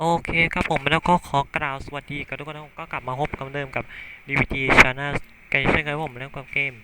โอเคครับผมแล้วก็ขอกล่าวสวัสดีกับทุกคนนะผมก็กลับมาพบกันเดิมกับ DVG Channel กันเช่นเคยผมเล่นกับเกม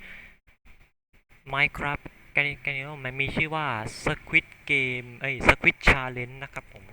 Minecraft กันกันนี้มันมีชื่อว่า Squid Game เอ้ย Squid Challenge นะครับผม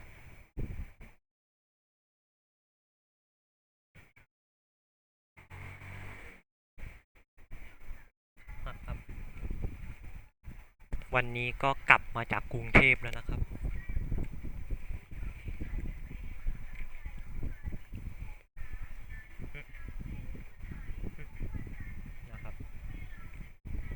วันนี้ก็กลับมาจากกรุงเทพแล้วนะครับ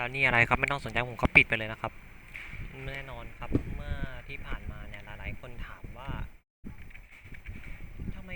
แล้วนี่อะไรครับไม่ต้องสนใจผมก็ปิดไปเลยนะครับแน่นอนครับเมื่อที่ผ่านมาเนี่ยหลายๆคนถามว่าทำไม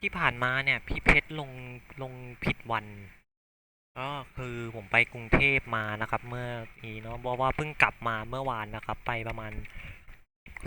ที่ผ่านมาเนี่ยพี่เพชรลงลงผิดวันก็คือผมไปกรุงเทพมานะครับ เมื่อนี้เนาะเพราะว่าเพิ่งกลับมาเมื่อวานนะครับ ไปประมาณ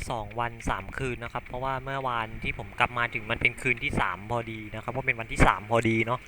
สองวันสามคืนนะครับ เพราะว่าเมื่อวานที่ผมกลับมาถึงมันเป็นคืนที่สามพอดีนะครับเพราะเป็นวันที่สามพอดีเนาะ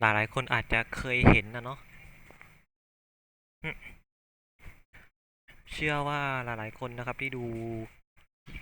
หลายๆคนอาจจะเคยเห็นนะเนาะเชื่อว่าหลายๆคนนะครับที่ดู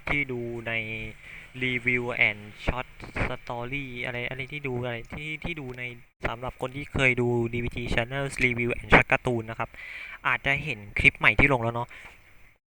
ที่ดูในรีวิวแอนช็อตสตอรี่อะไรอะไรที่ดูอะไรที่ที่ดูในสำหรับคนที่เคยดู DVT Channel รีวิวแอนช็อตการ์ตูนนะครับ อาจจะเห็นคลิปใหม่ที่ลงแล้วเนาะ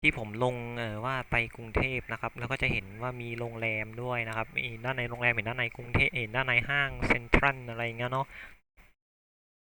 ที่ผมลงเออว่าไปกรุงเทพนะครับ แล้วก็จะเห็นว่ามีโรงแรมด้วยนะครับมีด้านในโรงแรมเห็นด้านในกรุงเทพเห็นด้านในห้างเซ็นทรัลอะไรเงี้ยเนาะ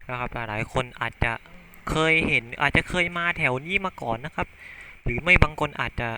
นะครับหลายๆคนอาจจะเคยเห็นอาจจะเคยมาแถวนี้มาก่อนนะครับ หรือไม่บางคนอาจจะ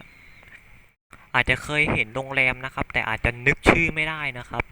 อาจจะเคยเห็นโรงแรมนะครับ แต่อาจจะนึกชื่อไม่ได้นะครับ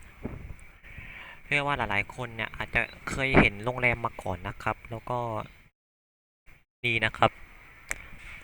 เรียกว่าหลายๆคนเนี่ยอาจจะเคยเห็นโรงแรมมาก่อนนะครับ แล้วก็นี่นะครับ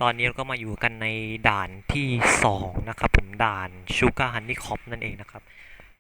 ตอนนี้เราก็มาอยู่กันในด่านที่สองนะครับ ผมด่านชูการ์ฮันนี่คอปนั่นเองนะครับ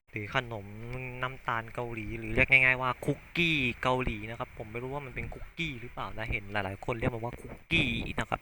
หรือขนมน้ำตาลเกาหลี หรือเรียกง่ายๆว่าคุกกี้เกาหลีนะครับ ผมไม่รู้ว่ามันเป็นคุกกี้หรือเปล่านะเห็นหลายๆคนเรียกมันว่าคุกกี้นะครับ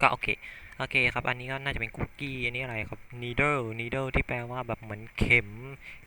ก็โอเค โอเคครับ อันนี้ก็น่าจะเป็นคุกกี้ อันนี้อะไรครับ needle needle ที่แปลว่าแบบเหมือนเข็ม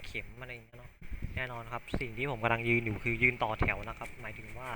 เข็มอะไรอย่างเงี้ยเนาะ แน่นอนครับ สิ่งที่ผมกำลังยืนอยู่คือยืนต่อแถวนะครับ หมายถึงว่า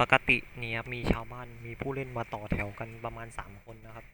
ปกติเนี่ยมีชาวบ้านมีผู้เล่นมาต่อแถวกันประมาณสามคนนะครับ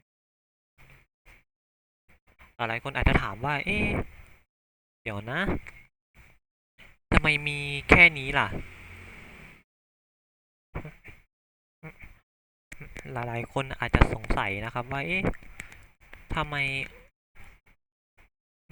หลายคนอาจจะถามว่า เอ๊ะ เดี๋ยวนะทำไมมีแค่นี้ล่ะ หลายๆ คนอาจจะสงสัยนะครับว่า เอ๊ะทำไม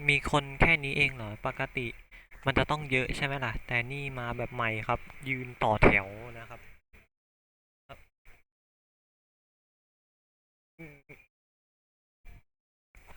มีคนแค่นี้เองเหรอ ปกติ มันจะต้องเยอะใช่ไหมล่ะ แต่นี่มาแบบใหม่ครับ ยืนต่อแถวนะครับ ครับอืม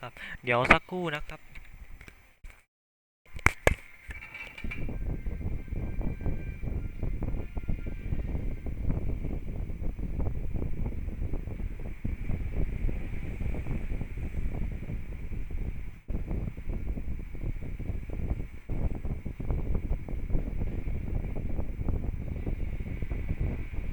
ครับเดี๋ยวสักครู่นะครับ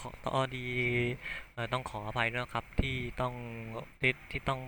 ขอตอดีต้องขออภัยด้วยนะครับที่ต้องที่ที่ต้อง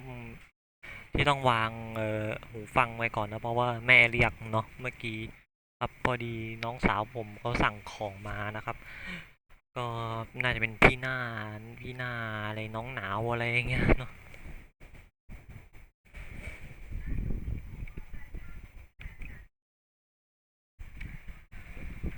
ที่ต้องวางเออหูฟังไว้ก่อนนะ เพราะว่าแม่เรียกเนาะเมื่อกี้ครับพอดีน้องสาวผมเขาสั่งของมานะครับ ก็น่าจะเป็นพี่หน้าพี่หน้าอะไรน้องหนาวอะไรอย่างเงี้ยเนาะ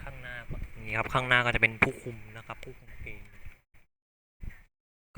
ข้างหน้าก็นี่ครับข้างหน้าก็จะเป็นผู้คุม นะครับผู้คุมเกม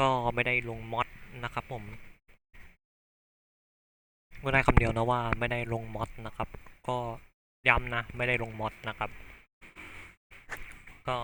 ก็ไม่ได้ลงมอดนะครับผมก็ได้คำเดียวนะว่าไม่ได้ลงมอดนะครับ ก็ย้ำนะ ไม่ได้ลงมอดนะครับ ก็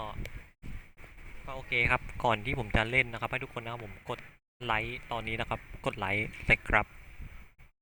ก็โอเคครับ ก่อนที่ผมจะเล่นนะครับ ให้ทุกคนนะครับผมกดไลค์ตอนนี้นะครับ กดไลค์เลยครับ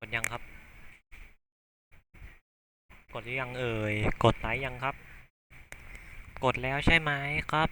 กดยังครับ กดหรือยังเอ่ย กดไลค์ยังครับ กดแล้วใช่ไหมครับ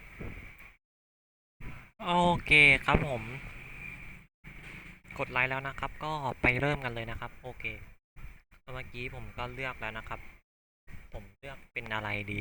โอเคครับผม กดไลค์แล้วนะครับ ก็ไปเริ่มกันเลยนะครับ โอเคเมื่อกี้ผมก็เลือกแล้วนะครับ ผมเลือกเป็นอะไรดี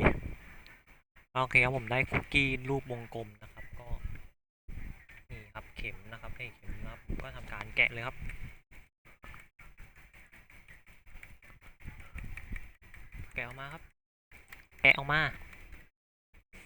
โอเคครับผมได้คุกกี้รูปวงกลมนะครับ ก็นี่ครับเข็มนะครับให้เข็มนะครับผมก็ทำการแกะเลยครับแกะออกมาครับ แกะออกมา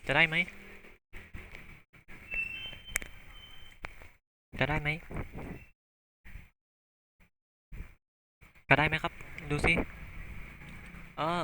จะได้ไหม จะได้ไหม จะได้ไหมครับ ดูสิ เออ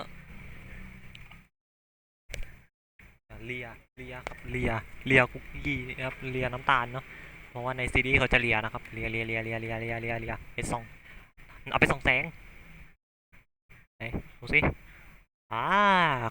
เลีย เลียครับ เลีย เลียคุกกี้ครับ เลียน้ำตาลเนาะ เพราะว่าในซีดีเขาจะเลียนะครับ เลีย เลีย เลีย เลีย เลีย เลีย เลีย เลียไปส่อง เอาไปส่องแสงไหนดูสิอ่า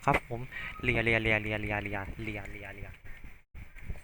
ครับผม เลีย เลีย เลีย เลีย เลีย เลีย เลีย เลียเลีย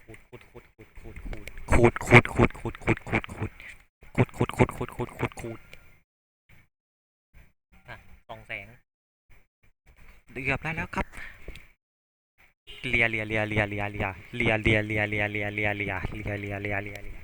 ขูดขูดขูดขูดขูด ขูดขูดขูดขูดขูดขูดขูดขูดขูดขูดขูดขูดขูดขูดส่องแสงเดือบได้แล้วครับเลียเลียเลียเลียเลียเลียเลียเลียเลียเลียเลียเลียเลียเลียเลียเลียเลียเลีย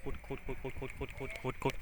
ขูดขูดขูดขูดขูดขูดขูดขูดขูด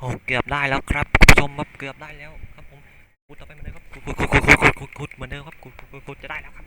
โอ้เกือบได้แล้วครับผู้ชมครับเกือบได้แล้วครับผมขุดต่อไปเหมือนเดิมครับขุดขุดขุดขุดขุดขุดเหมือนเดิมครับขุดขุดขุดจะได้แล้วครับ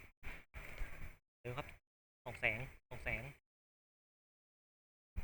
เดี๋ยวครับสองแสงสองแสง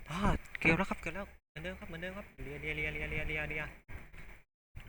อ่าเก็บแล้วครับเก็บแล้วเหมือนเดิมครับเหมือนเดิมครับเลียเลียเลียเลียเลียเลียเลีย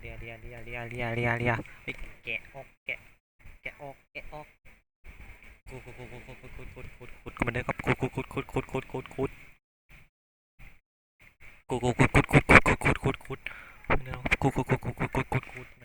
เลียเลียเลียเลียเลียเลียเลียเฮ้ยแกะออกแกะแกะออกแกะออกขุดขุดขุดขุดขุดขุดขุดขุดขุดเหมือนเดิมครับขุดขุดขุดขุดขุดขุดขุดขุดขุดขุดขุดขุดขุดขุดขุดขุดขุดขุดเหมือนเดิมขุดขุดขุดขุดขุดขุด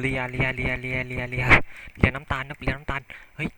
เลียเลียเลียเลียเลียเลียเลียน้ำตาลนะเลียน้ำตาล เฮ้ย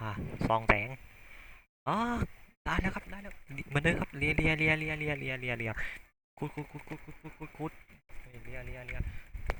อ่าซองแสงอ๋อได้แล้วครับได้แล้วเหมือนเดิมครับเลียเลียเลียเลียเลียเลียเลียเลียคูดคูดคูดคูดคูดคูดคูดคูดเลียเลียเลีย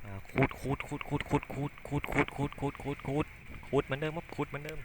อ่าคูดคูดคูดคูดคูดคูดคูดคูดคูดคูดคูดคูดคูดเหมือนเดิมครับคูดเหมือนเดิม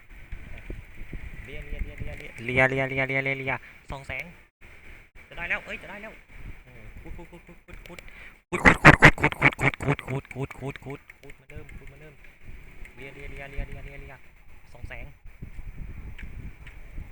เลียเลียเลียเลียเลียเลียเลียเลียเลียเลียเลียซองแสงจะได้แล้วเอ้ยจะได้แล้วคูดคูดคูดคูดคูดคูดขุดขุด ขุดขุดขุดขุดขุดขุดมือนเดิมขุดมือนเดิมเลียเลียเลียเลียเลียเลียเลียสองแสง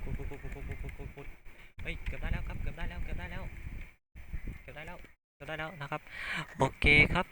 ขุดขุดขุดขุดขุดขุดขุดขุดขุดเฮ้ยเกือบได้แล้วครับเกือบได้แล้วเกือบได้แล้วเกือบได้แล้วเกือบได้แล้วนะครับโอเคครับ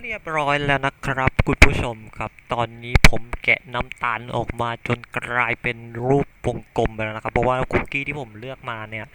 เรียบร้อยแล้วนะครับคุณผู้ชมครับ ตอนนี้ผมแกะน้ำตาลออกมาจนกลายเป็นรูปวงกลมไปแล้วนะครับ เพราะว่าคุกกี้ที่ผมเลือกมาเนี่ย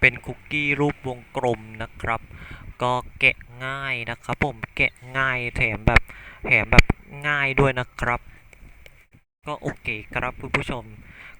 เป็นคุกกี้รูปวงกลมนะครับ ก็แกะง่ายนะครับ ผมแกะง่ายแถมแบบแถมแบบง่ายด้วยนะครับ ก็โอเคครับคุณผู้ชม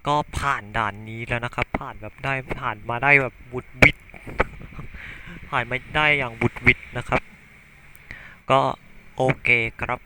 ก็ผ่านด่านนี้แล้วนะครับ ผ่านแบบได้ผ่านมาได้แบบบุดวิดผ่านมาได้อย่างบุดวิดนะครับ ก็โอเคครับ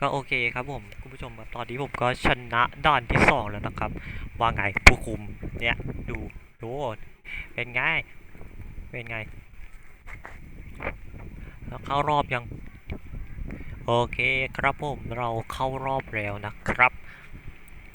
ก็โอเคครับผมคุณผู้ชมครับตอนนี้ผมก็ชนะด่านที่สองแล้วนะครับ ว่าไงผู้คุมเนี่ยดูดูเป็นไง เป็นไง เข้ารอบยัง โอเคครับผมเราเข้ารอบแล้วนะครับ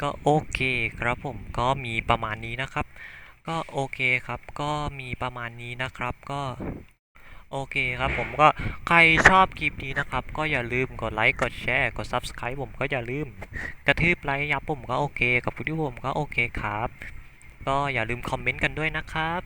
ก็โอเคครับผมก็มีประมาณนี้นะครับ ก็โอเคครับก็มีประมาณนี้นะครับก็โอเคครับผมก็ใครชอบคลิปนี้นะครับ ก็อย่าลืมกดไลค์กดแชร์กด Subscribe ผมก็อย่าลืม กระทืบไลค์ยับผมก็โอเค กับวิดีโอผมก็โอเคครับ ก็อย่าลืมคอมเมนต์กันด้วยนะครับ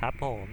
ครับผม